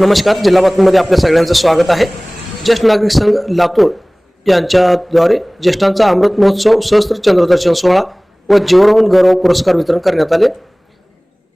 नमस्कार जिल्हा बातमीमध्ये आपल्या सगळ्यांचं स्वागत आहे. ज्येष्ठ नागरिक संघ लातूर यांच्याद्वारे ज्येष्ठांचा अमृत महोत्सव सहस्त्र चंद्रदर्शन सोहळा व जीवनवन गौरव पुरस्कार वितरण करण्यात आले.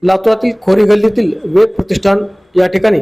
लातूरातील खोरी गल्लीतील वेद प्रतिष्ठान या ठिकाणी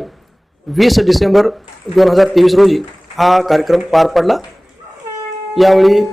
वीस डिसेंबर दोन हजार तेवीस रोजी हा कार्यक्रम पार पडला. यावेळी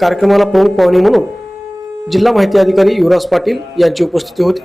कार्यक्रमाला प्रमुख पाहुणे म्हणून जिल्हा माहिती अधिकारी युवराज पाटील यांची उपस्थिती होती.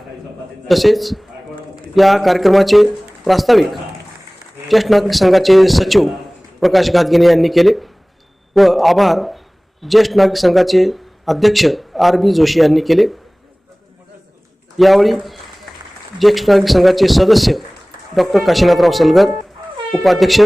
तसेच या कार्यक्रमाचे प्रास्ताविक ज्येष्ठ नागरिक संघाचे सचिव प्रकाश घातगिने यांनी केले. व आभार ज्येष्ठ नागरिक संघाचे अध्यक्ष आर बी जोशी यांनी केले. यावेळी ज्येष्ठ नागरिक संघाचे सदस्य डॉक्टर काशीनाथराव सलगर उपाध्यक्ष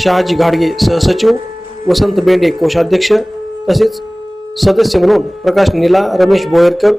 शहाजी घाडगे सहसचिव वसंत बेंडे कोषाध्यक्ष तसेच सदस्य म्हणून प्रकाश नीला रमेश बोयरकर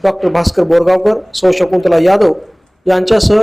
डॉक्टर भास्कर बोरगावकर सौ शकुंतला यादव यांच्यासह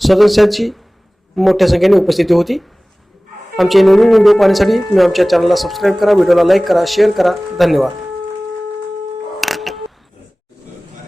सदस्यांची मोठ्या संख्येने उपस्थिती होती. आमचे नवीन व्हिडिओ पाहण्यासाठी तुम्ही आमच्या चॅनलला सबस्क्राईब करा व्हिडिओला लाईक करा शेअर करा. धन्यवाद.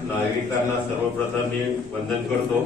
नागरिकांना सर्वप्रथम मी वंदन करतो.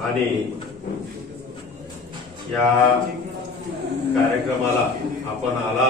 आणि या कार्यक्रमाला आपण आला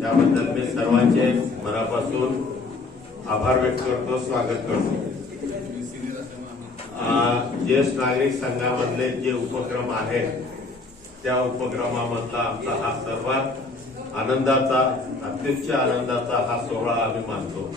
त्याबद्दल मी सर्वांचे मनापासून आभार व्यक्त करतो स्वागत करतो. ज्येष्ठ नागरिक संघामधले जे उपक्रम आहेत त्या उपक्रमामधला आमचा हा सर्वात आनंदाचा अत्युच्च आनंदाचा हा सोहळा आम्ही मानतो.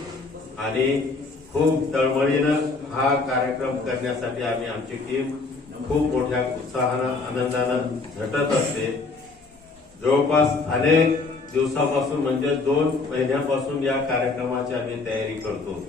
आणि खूप तळमळीनं हा कार्यक्रम करण्यासाठी आम्ही आमची टीम खूप मोठ्या उत्साहानं आनंदानं झटत असते. जवळपास अनेक दिवसापासून म्हणजे दोन महिन्यापासून या कार्यक्रमाची आम्ही तयारी करतो.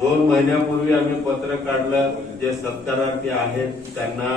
दोन महिन्यापूर्वी आम्ही पत्र काढलं जे सत्कारार्थी आहेत त्यांना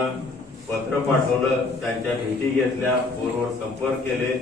पत्र पाठवलं त्यांच्या भेटी घेतल्या फोनवर संपर्क केले.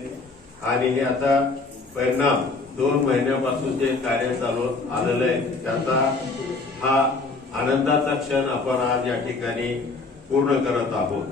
आणि हे आता परिणाम दोन महिन्यापासून जे कार्य चालू आलेलं आहे त्याचा हा आनंदाचा क्षण आपण आज या ठिकाणी पूर्ण करत आहोत.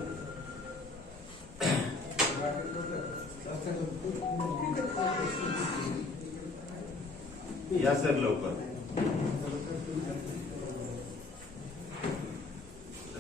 या सर लवकर.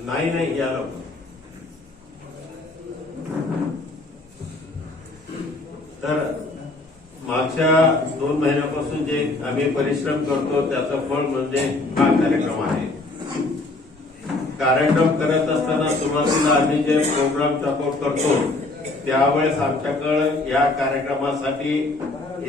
नाही नाही या तर मागच्या दोन महिन्यापासून जे आम्ही परिश्रम करतो त्याचं फळ म्हणजे हा कार्यक्रम आहे. कार्यक्रम करत असताना सुरुवातीला आम्ही जे प्रोग्राम सपोर्ट करतो त्यावेळेस आमच्याकडे या कार्यक्रमासाठी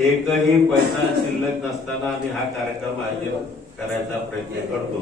एकही पैसा शिल्लक नसताना आम्ही हा कार्यक्रम आयोजित करायचा प्रयत्न करतो.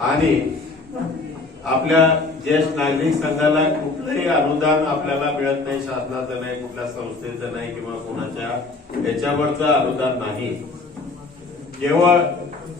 आणि आपल्या ज्येष्ठ नागरिक संघाला कुठलंही अनुदान आपल्याला मिळत नाही शासनाचं नाही कुठल्या संस्थेचं नाही किंवा कोणाच्या याच्यावरचं अनुदान नाही. केवळ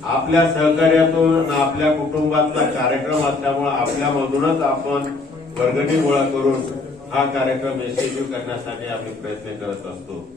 आपल्या सहकार्यातून आपल्या कुटुंबातला कार्यक्रम असल्यामुळे आपल्यामधूनच आपण वर्गणी गोळा करून हा कार्यक्रम यशस्वी करण्यासाठी आम्ही प्रयत्न करत असतो.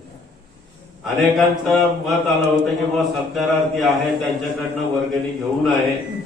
अनेकांचं मत आलं होतं की मग सत्कारार्थी आहे त्यांच्याकडनं वर्गणी घेऊन आहे.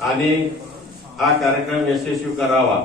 आणि हा कार्यक्रम यशस्वी करावा.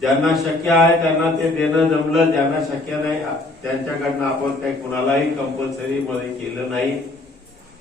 ज्यांना शक्य आहे त्यांना ते देणं जमलं ज्यांना शक्य नाही त्यांच्याकडनं आपण काही कुणालाही कंपल्सरी मध्ये केलं नाही.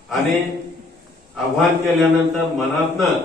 आणि आव्हान केल्यानंतर मनातनं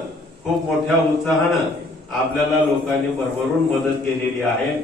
खूप मोठ्या उत्साहानं आपल्याला लोकांनी भरभरून मदत केलेली आहे.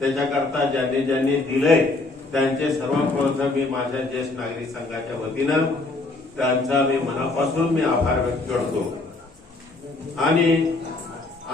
त्याच्याकरता ज्यांनी ज्यांनी दिलंय त्यांचे सर्वप्रथम मी माझ्या ज्येष्ठ नागरिक संघाच्या वतीनं त्यांचा मी मनापासून मी आभार व्यक्त करतो. आणि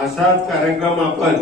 असाच कार्यक्रम आपण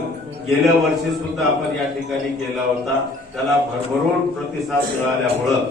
गेल्या वर्षी सुद्धा आपण या ठिकाणी केला होता. त्याला भरभरून प्रतिसाद मिळाल्यामुळं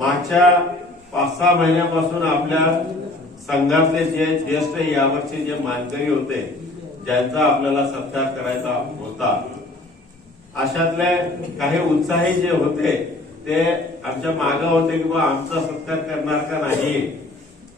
मागच्या पाच सहा महिन्यापासून आपल्या संघातले जे ज्येष्ठ यावरचे जे मानकरी होते ज्यांचा आपल्याला सत्कार करायचा होता. अशातले काही उत्साही जे होते ते आमच्या मागे होते की बा आमचा सत्कार करणार का नाही?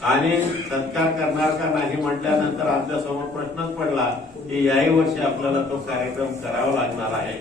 आणि सत्कार करणार का नाही म्हटल्यानंतर आमच्यासमोर प्रश्नच पडला की याही वर्षी आपल्याला तो कार्यक्रम करावा लागणार आहे.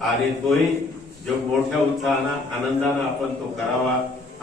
आणि तोही जो मोठ्या उत्साहानं आनंदानं आपण तो करावा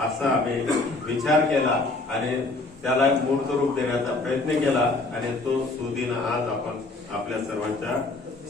असा आम्ही विचार केला आणि त्याला मूर्त रूप देण्याचा प्रयत्न केला आणि तो सुदीन आज आपण आपल्या सर्वांच्या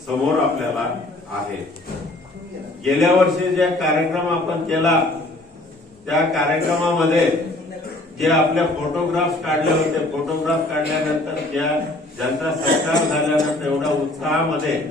समोर आपल्याला आहे. गेल्या वर्षी जे कार्यक्रम आपण केला त्या कार्यक्रमामध्ये जे आपल्या फोटोग्राफ काढले होते. फोटोग्राफ काढल्यानंतर त्या ज्यांचा सत्कार झाल्यानंतर एवढ्या उत्साहामध्ये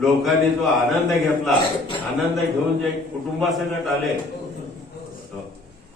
लोकांनी जो आनंद घेतला. आनंद घेऊन जे कुटुंबासकट आले.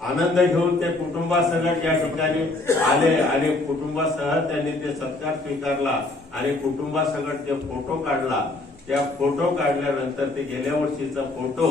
आनंद घेऊन ते कुटुंबासकट या ठिकाणी आले आणि कुटुंबासह त्यांनी ते सत्कार स्वीकारला आणि कुटुंबासकट ते फोटो काढला त्या फोटो काढल्यानंतर ते गेल्या वर्षीचा फोटो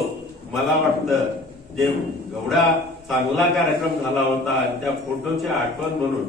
मला वाटतं जे एवढा चांगला कार्यक्रम झाला होता आणि त्या फोटोची आठवण म्हणून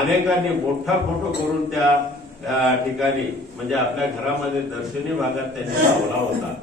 अनेकांनी मोठा फोटो करून त्या ठिकाणी म्हणजे आपल्या घरामध्ये दर्शनी भागात त्यांनी लावला होता.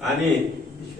आणि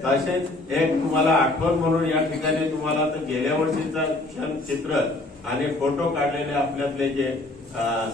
तसेच एक तुम्हाला आठवण म्हणून या ठिकाणी तुम्हाला तर गेल्या वर्षीचा क्षण चित्र आणि फोटो काढलेले आपल्यातले जे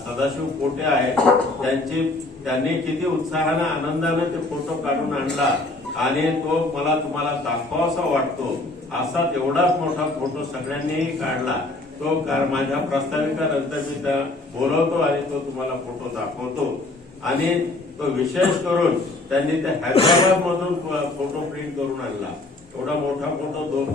सदाशिव कोटे आहेत त्यांची त्यांनी किती उत्साहानं आनंदानं ते फोटो काढून आणला. आणि तो मला तुम्हाला दाखवावासा वाटतो. असा तेवढाच मोठा फोटो सगळ्यांनीही काढला. तो कार माझ्या प्रस्ताविकानंतर मी त्या बोलवतो आणि तो तुम्हाला फोटो दाखवतो. आणि तो विशेष करून त्यांनी त्या हैदराबाद मधून फोटो प्रिंट करून आणला. एवढा मोठा फोटो दोन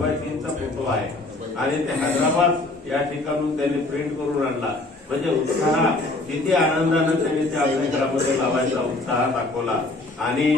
बाय तीनचा फोटो आहे. आणि ते हैदराबाद या ठिकाणून त्यांनी प्रिंट करून आणला. म्हणजे उत्साह किती आनंदानं त्यांनी त्या आपल्या घरामध्ये लावायचा उत्साह दाखवला. आणि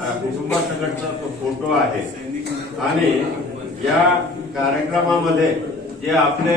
अं, कुटुंबासकटचा तो फोटो आहे. आणि या कार्यक्रमामध्ये जे आपले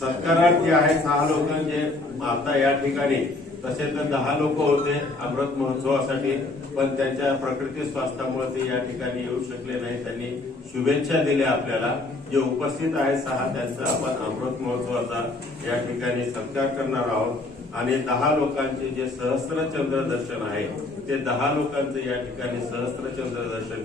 सत्कारार्थी आहेत सहा लोक जे आता या ठिकाणी तसे तर दहा लोक होते अमृत महोत्सवासाठी पण त्यांच्या प्रकृती स्वास्थ्यामुळे ते या ठिकाणी येऊ शकले नाही. त्यांनी शुभेच्छा दिल्या आपल्याला. जे उपस्थित आहेत सहा त्यांचा आपण अमृत महोत्सवाचा या ठिकाणी सत्कार करणार आहोत. आणि दहा लोकांचे जे सहस्त्र चंद्र दर्शन आहे ते दहा लोकांचे या ठिकाणी सहस्त्र चंद्र दर्शन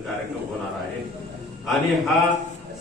कार्यक्रम होणार आहे. आणि हा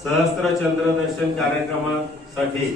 सहस्त्र चंद्र दर्शन कार्यक्रमासाठी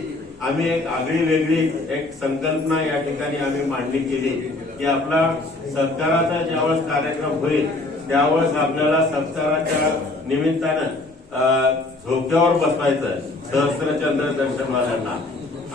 आम्ही एक आगळी वेगळी एक संकल्पना या ठिकाणी आम्ही मांडणी केली की आपला सत्काराचा ज्यावेळेस कार्यक्रम होईल त्यावेळेस आपल्याला सत्काराच्या निमित्तानं अं, झोक्यावर बसवायचं सहस्त्रचंद्र दर्शनवाल्यांना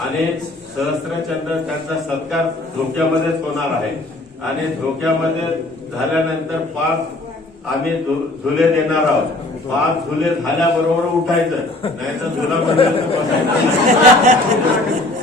आणि सहस्त्रचंद्र त्यांचा सत्कार झोक्यामध्येच होणार आहे. आणि झोक्यामध्ये झाल्यानंतर पाच आम्ही झुले देणार आहोत. पाच झुले झाल्याबरोबर उठायचं. नाही तर झुला म्हणजे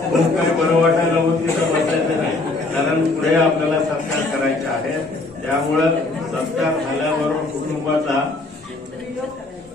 खूप काही बरं वाटायला होत तिथं बसायचं नाही कारण पुढे आपल्याला सत्कार करायचे आहे त्यामुळं सत्कार झाल्याबरोबर कुटुंबाचा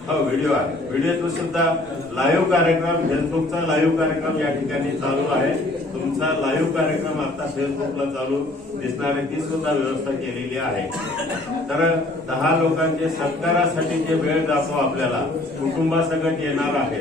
हो व्हिडिओ आहे. व्हिडिओ सुद्धा लाईव्ह कार्यक्रम फेसबुकचा लाईव्ह कार्यक्रम या ठिकाणी चालू आहे. तुमचा लाईव्ह कार्यक्रम आता फेसबुकला चालू दिसणार आहे. ती सुद्धा व्यवस्था केलेली आहे. तर दहा लोकांचे सत्कारासाठी जे वेळ जातो आपल्याला कुटुंबासकट येणार आहे.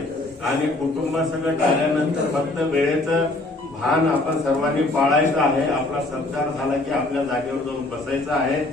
आणि कुटुंबासकट आल्यानंतर फक्त वेळेचं भान आपण सर्वांनी पाळायचं आहे. आपला सत्कार झाला की आपल्या जागेवर जाऊन बसायचं आहे.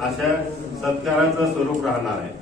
अशा सत्काराचं स्वरूप राहणार आहे.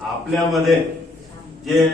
आपल्यामध्ये जे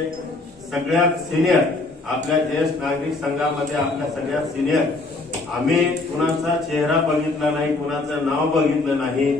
सगळ्यात सिनियर आपल्या ज्येष्ठ नागरिक संघामध्ये आपल्या सगळ्यात सिनियर आम्ही कुणाचा चेहरा बघितला नाही कुणाचं नाव बघितलं नाही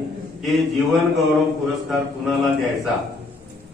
की जीवन गौरव पुरस्कार कुणाला द्यायचा?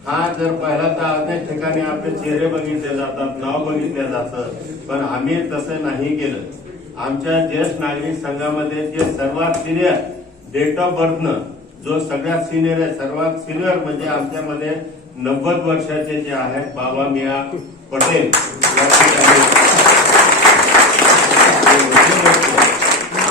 हा जर पहिला तर अनेक ठिकाणी आपले चेहरे बघितले जातात नाव बघितले जातं पण आम्ही तसं नाही केलं. आमच्या ज्येष्ठ नागरिक संघामध्ये जे सर्वात सिनियर डेट ऑफ बर्थनं जो सगळ्यात सिनियर आहे सर्वात सिनियर म्हणजे आमच्यामध्ये नव्वद वर्षाचे जे आहेत बाबा मिया पटेल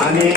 आणि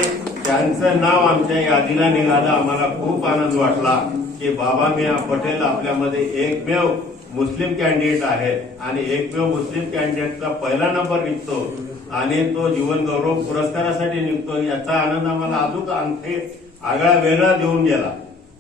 त्यांचं नाव आमच्या यादीला निघालं. आम्हाला खूप आनंद वाटला की बाबा मिया पटेल आपल्यामध्ये एकमेव मुस्लिम कॅन्डिडेट आहेत. आणि एकमेव मुस्लिम कॅन्डिडेटचा पहिला नंबर निघतो आणि तो जीवन गौरव पुरस्कारासाठी निघतो. याचा आनंद आम्हाला अजून आणखी आगळा वेगळा देऊन गेला.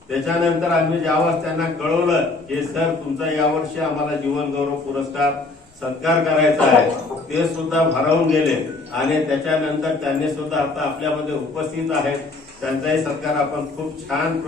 त्याच्यानंतर आम्ही ज्यावेळेस त्यांना कळवलं की सर तुमचा यावर्षी आम्हाला जीवन गौरव पुरस्कार सत्कार करायचा आहे. ते सुद्धा भारावून गेले. आणि त्याच्यानंतर त्यांनी सुद्धा आता आपल्यामध्ये उपस्थित आहेत. त्यांचाही सत्कार आपण खूप छान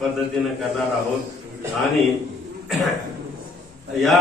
पद्धतीने करणार आहोत. आणि या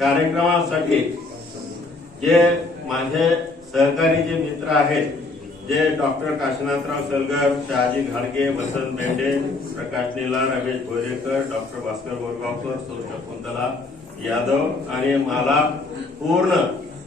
कार्यक्रमासाठी जे माझे सहकारी जे मित्र आहेत जे डॉक्टर काशीनाथराव सलगर शहाजी घाडगे वसंत बेंडे प्रकाश निला रमेश भोरेकर डॉक्टर भास्कर बोरगावकर सौ शकुंतला यादव आणि मला पूर्ण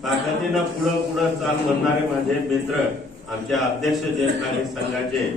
ताकदीनं पुढं पुढं चाल म्हणणारे माझे मित्र आमच्या अध्यक्ष ज्येष्ठ संघाचे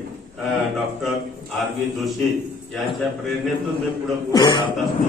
डॉक्टर आर बी जोशी यांच्या प्रेरणेतून मी पुढे पुढे जात असतो.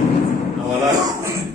आम्हाला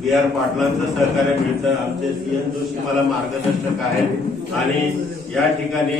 बी आर पाटलांचं सहकार्य मिळतं. आमचे सी एन जोशी मला मार्गदर्शक आहेत. आणि या ठिकाणी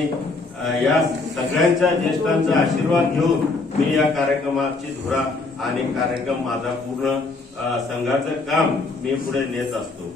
या सगळ्यांच्या ज्येष्ठांचा आशीर्वाद घेऊन मी या कार्यक्रमाची धुरा आणि कार्यक्रम माझा पूर्ण संघाचं काम मी पुढे नेत असतो.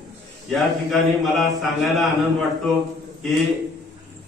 या ठिकाणी मला सांगायला आनंद वाटतो की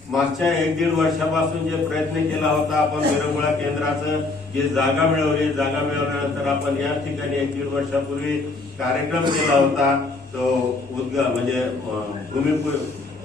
मागच्या एक दीड वर्षापासून जे प्रयत्न केला होता आपण विरंगुळा केंद्राचं जी जागा मिळवली जागा मिळवल्यानंतर आपण या ठिकाणी एक दीड वर्षापूर्वी कार्यक्रम केला होता तो उद्गा म्हणजे भूमिपूजन भूमिपू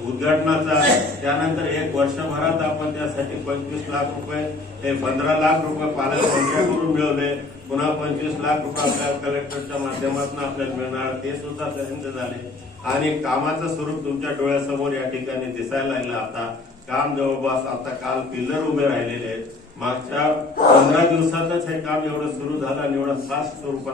उद्घाटनाचा त्यानंतर एक वर्षभरात आपण त्यासाठी पंचवीस लाख रुपये हे पंधरा लाख रुपये पालकमंत्र्याकडून मिळवले. पुन्हा पंचवीस लाख रुपये आपल्या कलेक्टरच्या माध्यमातून आपल्याला मिळणार. ते सुद्धा सिद्ध झाले. आणि कामाचं स्वरूप तुमच्या डोळ्यासमोर या ठिकाणी दिसायला लागलं आता. काम जवळपास आता काल पिल्लर उभे राहिलेले आहेत. मागच्या पंधरा दिवसातच हे काम एवढं सुरू झालं आणि एवढं फास्ट स्वरूपात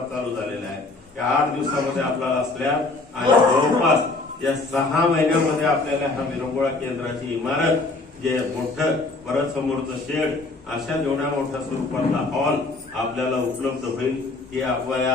चालू झालेलं आहे. या आठ दिवसामध्ये आपल्याला असल्या आणि जवळपास या सहा महिन्यामध्ये आपल्याला हा विरंगुळा केंद्राची इमारत जे मोठं परत समोरचं शेड अशा जेवढ्या मोठ्या स्वरूपातला हॉल आपल्याला उपलब्ध होईल की आपल्या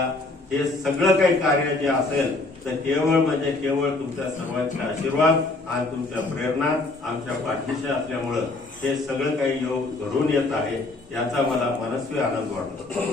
हे सगळं काही कार्य जे असेल तर केवळ म्हणजे केवळ तुमच्या सर्वांचे आशीर्वाद आणि तुमच्या प्रेरणा आमच्या पाठीशी असल्यामुळं हे सगळं काही योग घडून येत आहे याचा मला मनस्वी आनंद वाटतो.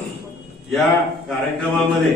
या कार्यक्रमामध्ये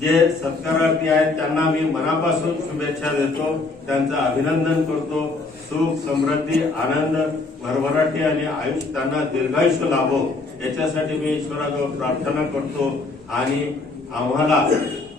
जे सत्कारार्थी आहेत त्यांना मी मनापासून शुभेच्छा देतो. त्यांचं अभिनंदन करतो. सुख समृद्धी आनंद भरभराटी आणि आयुष्य त्यांना दीर्घायुष्य लाभो. याच्यासाठी मी ईश्वराजवळ प्रार्थना करतो. आणि आम्हाला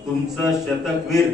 तुमचं शतकवीर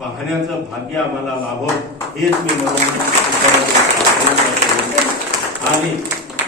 पाहण्याचं भाग्य आम्हाला लाभो. हेच मी आणि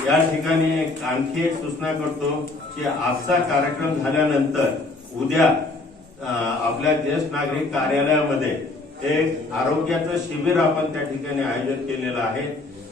या ठिकाणी एक आणखी एक सूचना करतो की आजचा कार्यक्रम झाल्यानंतर उद्या आपल्या ज्येष्ठ नागरिक कार्यालयामध्ये एक आरोग्याचं शिबिर आपण त्या ठिकाणी आयोजन केलेलं आहे.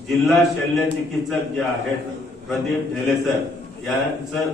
जिल्हा शल्य चिकित्सक जे आहेत प्रदीप ढेलेसर यांचं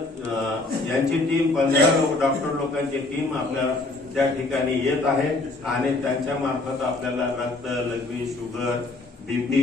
यांची टीम पंधरा लोक डॉक्टर लोकांची टीम आपल्या त्या ठिकाणी येत आहे आणि त्यांच्या मार्फत आपल्याला रक्त लघवी शुगर बीपी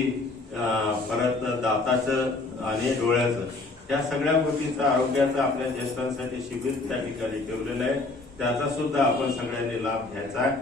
परत दाताचं आणि डोळ्याचं त्या सगळ्या गोष्टीचं आरोग्याचं आपल्या ज्येष्ठांसाठी शिबिर त्या ठिकाणी ठेवलेलं आहे. त्याचा सुद्धा आपण सगळ्यांनी लाभ घ्यायचा आहे.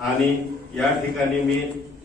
आणि या ठिकाणी मी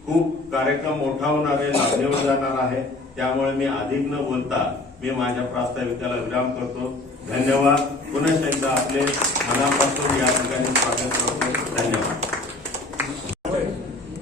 खूप कार्यक्रम मोठा होणार आहे लाभलेवर जाणार आहे. त्यामुळे मी अधिक न बोलता मी माझ्या प्रास्ताविकाला विराम करतो. धन्यवाद. पुन्हा एकदा आपले मनापासून या ठिकाणी स्वागत करतो धन्यवाद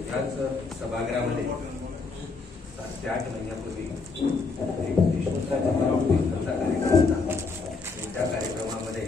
याच सभागृहामध्ये सात ते आठ महिन्यापूर्वी एक देशमुखाच्या पराभूतीचा कार्यक्रम होता आणि त्या कार्यक्रमामध्ये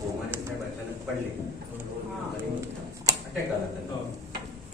गोमाने साहेब अचानक पडले आणि अटॅक आला त्यांना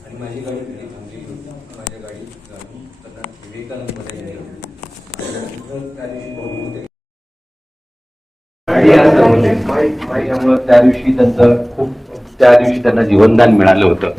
आणि माझी गाडी घरी थांबलेली होती माझ्या गाडी घालून त्यांना विवेकानंदमध्ये नेलं आणि तिथं त्या दिवशी बोलून होते गाडी त्या दिवशी त्यांचं खूप त्या दिवशी त्यांना जीवनदान मिळालं होतं.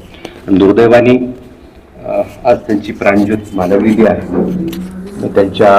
दुर्दैवाने आज त्यांची प्राणज्योत मालवलेली आहे. त्यांच्या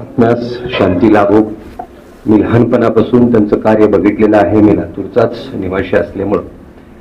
आत्म्यास शांती लाभो. मी लहानपणापासून त्यांचं कार्य बघितलेलं आहे. मी लातूरचाच निवासी असल्यामुळं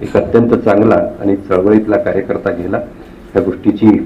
एक अत्यंत चांगला आणि चळवळीतला कार्यकर्ता गेला. या गोष्टीची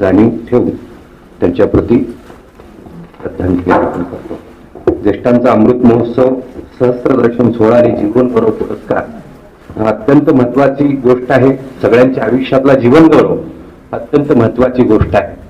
जाणीव ठेवून त्यांच्याप्रती श्रद्धांजली अर्पण करतो. ज्येष्ठांचा अमृत महोत्सव सहस्त्रदर्शन सोहळा आणि जीवन गौरव पुरस्कार. अत्यंत महत्वाची गोष्ट आहे. सगळ्यांच्या आयुष्यातला जीवन गौरव अत्यंत महत्वाची गोष्ट आहे.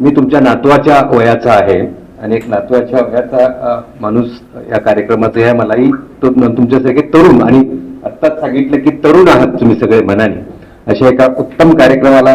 मी तुमच्या नातवाच्या वयाचा आहे आणि एक नातवाच्या वयाचा माणूस या कार्यक्रमाचा आहे मलाही तो तुमच्यासारखे तरुण आणि आत्ताच सांगितलं की तरुण आहात तुम्ही सगळे मनाने. अशा एका उत्तम कार्यक्रमाला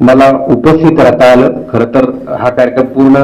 मला उपस्थित राहता आलं. खरं तर हा कार्यक्रम पूर्ण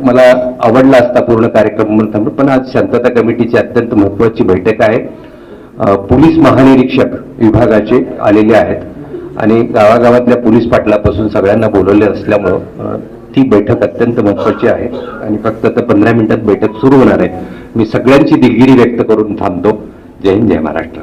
मला आवडला असता पूर्ण कार्यक्रम म्हणून पण आज शांतता कमिटीची अत्यंत महत्वाची बैठक आहे. पोलीस महानिरीक्षक विभागाचे आलेले आहेत आणि गावागावातल्या पोलीस पाटलापासून सगळ्यांना बोलवले असल्यामुळं ती बैठक अत्यंत महत्वाची आहे आणि फक्त आता पंधरा मिनिटात बैठक सुरू होणार आहे. मी सगळ्यांची दिलगिरी व्यक्त करून थांबतो. जय हिंद जय महाराष्ट्र.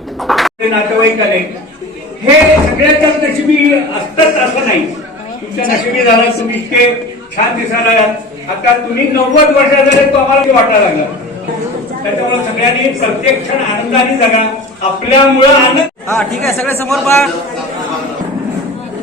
हे सगळ्याच्याच नशिबी असतच असं नाही. तुमच्या नशिबी झाला तुम्ही इतके छान दिसायला आता तुम्ही नव्वद वर्ष झाले तो आम्हाला वाटायला लागला. त्याच्यामुळे सगळ्यांनी प्रत्येक क्षण आनंदाने जगा. आपल्यामुळं आनंद हा ठीक आहे सगळे समोर पहा.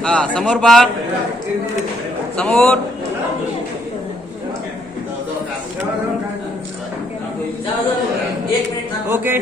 हा समोर पहा. समोर. ओके.